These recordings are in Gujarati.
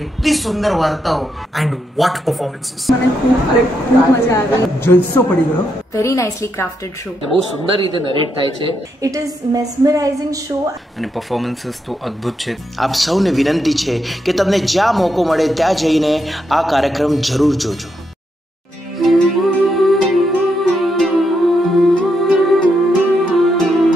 એટલી સુંદર વાર્તાઓ. એન્ડ વોટ પરફોર્મન્સીસ મને ખૂબ અરે ખૂબ મજા આવી. જલસો પડી ગયો. વેરી નાઇસલી ક્રાફ્ટેડ શો બહુ સુંદર રીતે નરેટ થાય છે. ઇટ ઇઝ mesmerizing શો અને પરફોર્મન્સીસ તો અદ્ભુત છે. આપ સૌને વિનંતી છે કે તમને જ્યાં મોકો મળે ત્યાં જઈને આ કાર્યક્રમ જરૂર જોજો.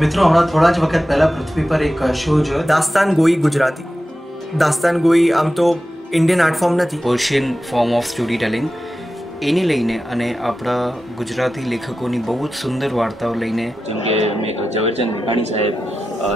મિત્રો હમણાં થોડા જ વખત પહેલા પૃથ્વી પર એક શો જોયો. દાસ્તાન ગોઈ ગુજરાતી. દાસ્તાન ગોઈ આમ તો ઇન્ડિયન આર્ટ ફોર્મ નથી. Persian form of story telling એને લઈને અને આપણા ગુજરાતી લેખકોની બહુ જ સુંદર વાર્તાઓ લઈને જેમ કે ઝવેરચંદ મેઘાણી સાહેબ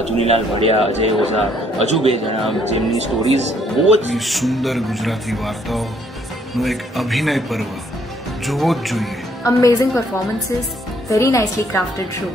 જુનીલાલ ભડિયા અજય ઓઝા હજુ બે જણા જેમની સ્ટોરીઝ બહુ જ સુંદર ગુજરાતી વાર્તાઓનો એક અભિનય પર્વ જોવો જ જોઈએ. Amazing performances very nicely crafted show.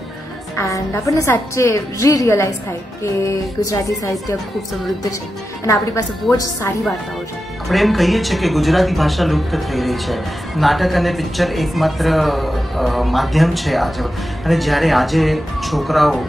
And આપણને સાચે રી રિયલાઇઝ થાય કે ગુજરાતી સાહિત્ય ખૂબ સમૃદ્ધ છે. અને આપણી પાસે બહુ જ સારી વાર્તાઓ છે. આપણે એમ કહીએ છીએ કે ગુજરાતી ભાષા લુપ્ત થઈ રહી છે. નાટક અને પિક્ચર એકમાત્ર માધ્યમ છે આજે. અને જ્યારે આજે છોકરાઓ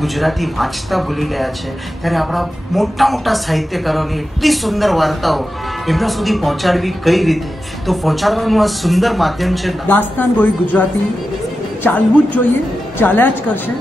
ગુજરાતી વાંચતા ભૂલી ગયા છે ત્યારે આપણા મોટા મોટા સાહિત્યકારોની એટલી સુંદર વાર્તાઓ એમના સુધી પહોંચાડવી કઈ રીતે? તો પહોંચાડવાનું આ સુંદર માધ્યમ છે. દાસ્તાન ગોઈ ગુજરાતી ચાલવું જ જોઈએ. ચાલ્યા જ કરશે,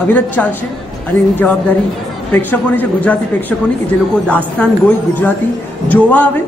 અવિરત ચાલશે અને એની જવાબદારી પ્રેક્ષકોની છે, ગુજરાતી પ્રેક્ષકોની કે જે લોકો દાસ્તાન ગોઈ ગુજરાતી જોવા આવે.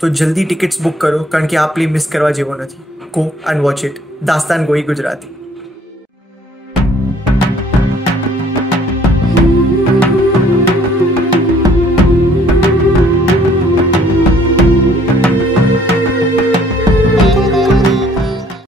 તો જલ્દી ટિકિટ્સ બુક કરો, કારણ કે આ પ્લે મિસ કરવા જેવો નથી. Go and watch it Dastangoi Gujarati.